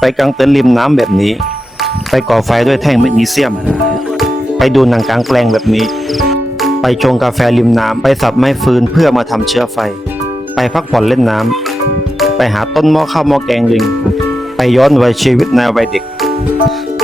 ไปกางเต็นท์ริมน้ำแบบนี้ ไปก่อไฟด้วยแท่งแมกนีเซียม ไปดูหนังกลางแปลงแบบนี้ ไปชงกาแฟริมน้ำไปสับไม้ฟืนเพื่อมาทำเชื้อไฟ ไปพักผ่อนเล่นน้ำไปหาต้นหม้อข้าวหม้อแกงลิง ไปย้อนวัยชีวิตในวัยเด็ก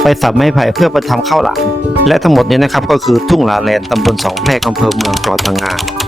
ไปสับไม้ไผ่เพื่อไปทำข้าวหลามและทั้งหมดนี้นะครับก็คือทุ่งลาแลนตำบลสองแพรกอำเภอเมืองจังหวัดพังงาน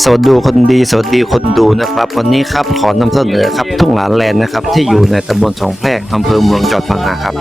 สวัสดีคนดีสวัสดีคนดูนะครับ วันนี้ครับขอนำเสนอครับทุ่งหลานแลนนะครับที่อยู่ในตำบลสองแพรกอำเภอเมืองจังหวัดพังงาครับ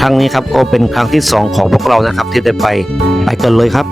ครั้งนี้ครับก็เป็นครั้งที่สองของพวกเรานะครับที่ได้ไปไปกันเลยครับ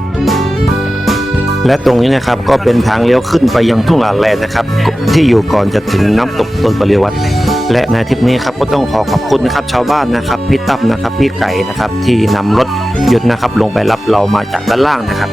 และตรงนี้นะครับก็เป็นทางเลี้ยวขึ้นไปยังทุ่งหลานแลนนะครับที่อยู่ก่อนจะถึงน้ำตกต้นปริวัติและในทริปนี้ครับก็ต้องขอขอบคุณนะครับชาวบ้านนะครับพี่ตั้มนะครับพี่ไก่นะครับที่นำรถยนต์นะครับลงไปรับเรามาจากด้านล่างนะครับ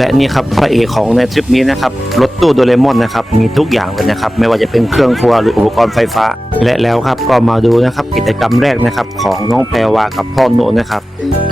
และนี่ครับพระเอกของในทริปนี้นะครับรถตู้โดเรมอนนะครับมีทุกอย่างเลยนะครับไม่ว่าจะเป็นเครื่องครัวหรืออุปกรณ์ไฟฟ้า และแล้วครับก็มาดูนะครับกิจกรรมแรกนะครับของน้องแพรวากับพ่อโนนะครับ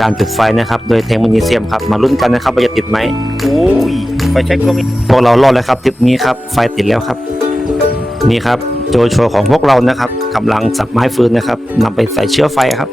การจุดไฟนะครับโดยแทงแมกนีเซียมครับมาลุ้นกันนะครับว่าจะติดไหมโอ้ยไฟแช็กก็มีพวกเรารอดแล้วครับทริปนี้ครับไฟติดแล้วครับ นี่ครับโจโฉของพวกเรานะครับกำลังสับไม้ฟืนนะครับนำไปใส่เชื้อไฟครับ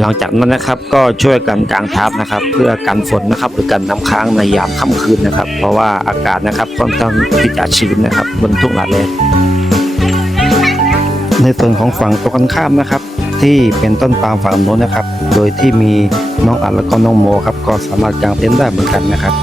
หลังจากนั้นนะครับก็ช่วยกันกางทับนะครับ เพื่อกันฝนนะครับ หรือกันน้ำค้างในยามค่ำคืนนะครับ เพราะว่าอากาศนะครับค่อนข้างที่จะชื้นนะครับ บนทุ่งลาเลในส่วนของฝั่งตรงกันข้ามนะครับ ที่เป็นต้นปาล์มฝั่งโน้นนะครับ โดยที่มีน้องอัดแล้วก็น้องโมครับก็สามารถกางเต็นท์ได้เหมือนกันนะครับ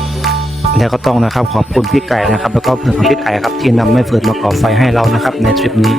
แล้วก็ต้องนะครับขอบคุณพี่ไก่นะครับ แล้วก็เพื่อนของพี่ไก่ครับที่นำไม้เฟืนมาก่อไฟให้เรานะครับ ในทริปนี้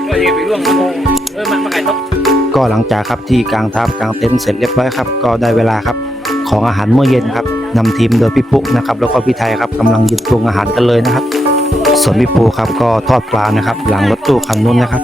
ก็หลังจากครับที่กางทับกางเต็นท์เสร็จเรียบร้อยครับ ก็ได้เวลาครับของอาหารเมื้อเย็นครับนำทีมโดยพี่ปุ๊นะครับแล้วก็พี่ไทยครับกำลังยืนปรุงอาหารกันเลยนะครับ ส่วนพี่ปูครับก็ทอดปลานะครับ หลังรถตู้คันนู้นนะครับ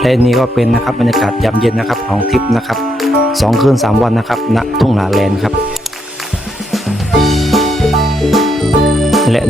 และนี่ก็เป็นนะครับบรรยากาศยามเย็นนะครับของทริปนะครับสองคืนสามวันนะครับณทุ่งหลาแลนด์ครับ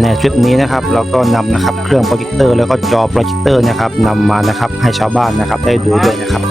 ในทริปนี้นะครับเราก็นำนะครับเครื่องโปรเจคเตอร์แล้วก็จอโปรเจคเตอร์นะครับนำมานะครับให้ชาวบ้านนะครับได้ดูด้วยนะครับ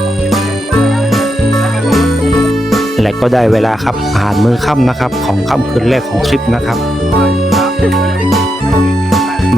และก็ได้เวลาครับอาหารมื้อค่ำนะครับ ของค่ำคืนแรกของทริปนะครับ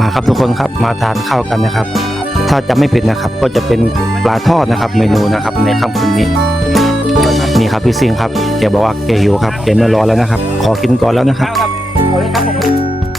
มาครับทุกคนครับมาทานข้าวกันนะครับ ถ้าจะไม่ผิดนะครับก็จะเป็นปลาทอดนะครับ เมนูนะครับในค่ำคืนนี้นี่ครับพี่ซิงครับแกบอกว่าแกหิวครับแกไม่รอแล้วนะครับ ขอกินก่อนแล้วนะครับ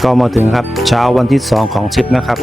ก็มาถึงครับเช้าวันที่ 2 ของทริปนะครับ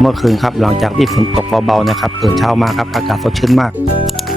เมื่อคืนครับหลังจากที่ฝนตกเบาๆนะครับตื่นเช้ามาครับอากาศสดชื่นมาก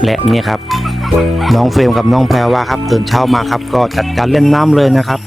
และนี่ครับ น้องเฟรมกับน้องแพรว่าครับตื่นเช้ามาครับก็จัดการเล่นน้ำเลยนะครับ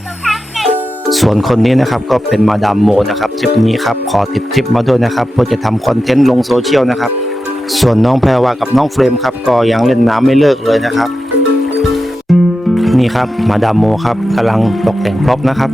ส่วนคนนี้นะครับก็เป็นมาดามโมนะครับทริปนี้ครับขอติดทริปมาด้วยนะครับเพื่อจะทำคอนเทนต์ลงโซเชียลนะครับส่วนน้องแพรว่ากับน้องเฟรมครับก็ยังเล่นน้ำไม่เลิกเลยนะครับ นี่ครับมาดามโมครับกำลังตกแต่งพร็อพนะครับ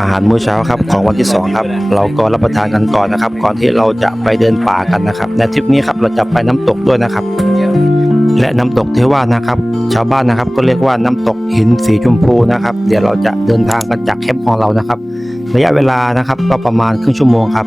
อาหารมื้อเช้าครับของวันที่สองครับเราก็รับประทานกันก่อนนะครับ ก่อนที่เราจะไปเดินป่ากันนะครับ ในทริปนี้ครับเราจะไปน้ำตกด้วยนะครับ และน้ำตกที่ว่านะครับ ชาวบ้านนะครับก็เรียกว่าน้ำตกหินสีชมพูนะครับ เดี๋ยวเราจะเดินทางกันจากแคมป์ของเรานะครับ ระยะเวลานะครับก็ประมาณครึ่งชั่วโมงครับ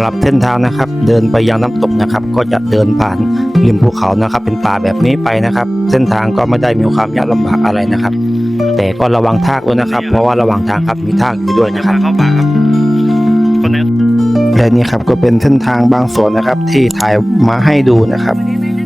ำหรับเส้นทางนะครับ เดินไปยังน้ำตกนะครับ ก็จะเดินผ่านริมภูเขานะครับ เป็นป่าแบบนี้ไปนะครับ เส้นทางก็ไม่ได้มีความยากลำบากอะไรนะครับ แต่ก็ระวังทากด้วยนะครับ เพราะว่าระหว่างทางครับมีทากอยู่ด้วยนะครับเข้าป่าครับคนนั้นและนี่ครับก็เป็นเส้นทางบางส่วนนะครับ ที่ถ่ายมาให้ดูนะครับ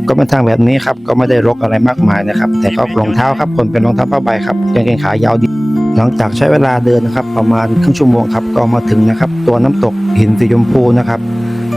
ก็เป็นทางแบบนี้ครับก็ไม่ได้รกอะไรมากมายนะครับ แต่ก็รองเท้าครับคนเป็นรองเท้าผ้าใบครับกางเกงขายาวดี หลังจากใช้เวลาเดินนะครับ ประมาณครึ่งชั่วโมงครับก็มาถึงนะครับ ตัวน้ำตกหินสีชมพูนะครับ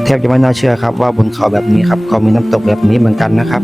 แทบจะไม่น่าเชื่อครับว่าบนเขาแบบนี้ครับก็มีน้ำตกแบบนี้เหมือนกันนะครับ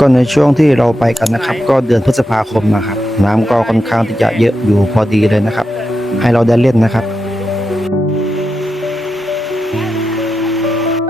ก็ในช่วงที่เราไปกันนะครับ ก็เดือนพฤษภาคมนะครับ น้ำก็ค่อนข้างที่จะเยอะอยู่พอดีเลยนะครับ ให้เราได้เล่นนะครับ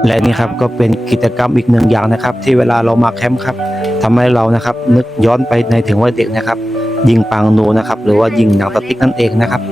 และนี่ครับก็เป็นกิจกรรมอีกหนึ่งอย่างนะครับ ที่เวลาเรามาแคมป์ครับทำให้เรานะครับ นึกย้อนไปในถึงวัยเด็กนะครับ ยิงปังโนนะครับ หรือว่ายิงหนังสติ๊กนั่นเองนะครับ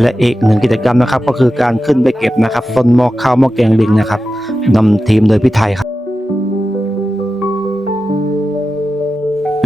และอีกหนึ่งกิจกรรมนะครับ ก็คือการขึ้นไปเก็บนะครับ ต้นหมอกข้าวหมอกแกงลิงนะครับนำทีมโดยพี่ไทยครับ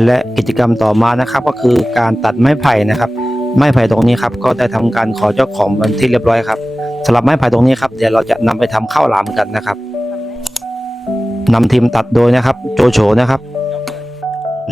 และกิจกรรมต่อมานะครับ ก็คือการตัดไม้ไผ่นะครับ ไม้ไผ่ตรงนี้ครับก็ได้ทำการขอเจ้าของเป็นที่เรียบร้อยครับสำหรับไม้ไผ่ตรงนี้ครับเดี๋ยวเราจะนำไปทำข้าวหลามกันนะครับนำทีมตัดโดยนะครับ โจโฉนะครับ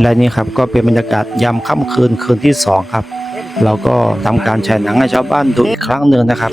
และนี่ครับก็เป็นบรรยากาศยามค่ำคืนคืนที่สองครับ เราก็ทำการฉายหนังให้ชาวบ้านดูอีกครั้งหนึ่งนะครับ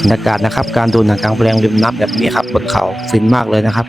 บรรยากาศนะครับ การดูหนังกลางแปลงริมน้ำแบบนี้ครับบนเขาฟินมากเลยนะครับ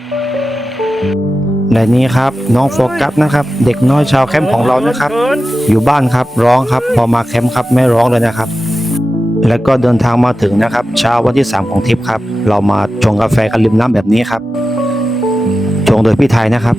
และนี่ครับน้องโฟกัสนะครับ เด็กน้อยชาวแคมป์ของเรานะครับ อยู่บ้านครับร้องครับ พอมาแคมป์ครับไม่ร้องเลยนะครับ แล้วก็เดินทางมาถึงนะครับ เช้าวันที่ 3 ของทริปครับ เรามาชงกาแฟกันริมน้ำแบบนี้ครับชงโดยพี่ไทยนะครับ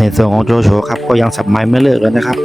ในส่วนของโจโฉครับก็ยังสับไม้ไม่เลิกเลยนะครับ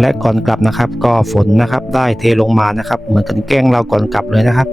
และก่อนกลับนะครับ ก็ฝนนะครับได้เทลงมานะครับ เหมือนกันแกล้งเราก่อนกลับเลยนะครับ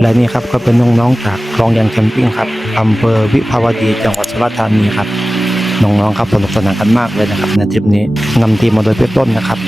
และนี่ครับก็เป็นน้องๆจากคลองยางแคมปิ้งครับอำเภอวิภาวดีจังหวัดสุราษฎร์ธานีครับน้องๆครับสนุกสนานกันมากเลยนะครับ ในทริปนี้นำทีมมาโดยเพี่ต้นนะครับ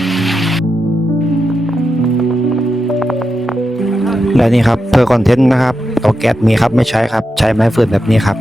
และนี่ครับเพื่อคอนเทนต์นะครับเตาแก๊สมีครับไม่ใช้ครับ ใช้ไม้ฟืนแบบนี้ครับ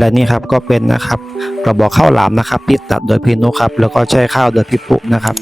และนี่ครับก็เป็นนะครับกระบอกข้าวหลามนะครับที่ตัดโดยพี่นุครับแล้วก็ใช้ข้าวโดยพี่ปุ๊นะครับ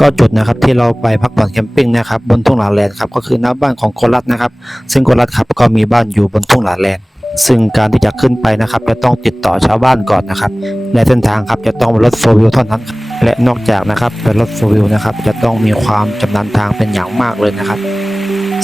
ก็จุดนะครับที่เราไปพักผ่อนแคมปิ้งนะครับบนทุ่งหลาแลนครับก็คือหน้าบ้านของโครัตนะครับ ซึ่งโครัตครับก็มีบ้านอยู่บนทุ่งหลาแลนซึ่งการที่จะขึ้นไปนะครับ จะต้องติดต่อชาวบ้านก่อนนะครับในเส้นทางครับจะต้องรถโฟวิวเท่านั้น และนอกจากนะครับเป็นรถโฟวิวนะครับจะต้องมีความชำนาญทางเป็นอย่างมากเลยนะครับ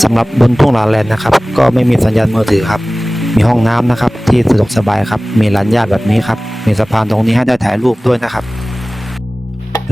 สำหรับบนทุ่งลาแลนนะครับ ก็ไม่มีสัญญาณมือถือครับ มีห้องน้ำนะครับ ที่สะดวกสบายครับ มีลานหญ้าแบบนี้ครับ มีสะพานตรงนี้ให้ได้ถ่ายรูปด้วยนะครับ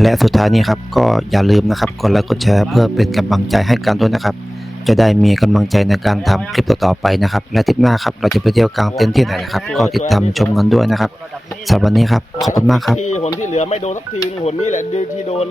และสุดท้ายนี้ครับก็อย่าลืมนะครับกดไลค์กดแชร์เพื่อเป็นกำลังใจให้กันด้วยนะครับ จะได้มีกำลังใจในการทำคลิปต่อๆไปนะครับ และทริปหน้าครับเราจะไปเที่ยวกลางเต็นท์ที่ไหนนะครับ ก็ติดตามชมกันด้วยนะครับสำหรับวันนี้ครับขอบคุณมากครับทีหนที่เหลือไม่โดนสักทีหนนี้แหละดีที่โดน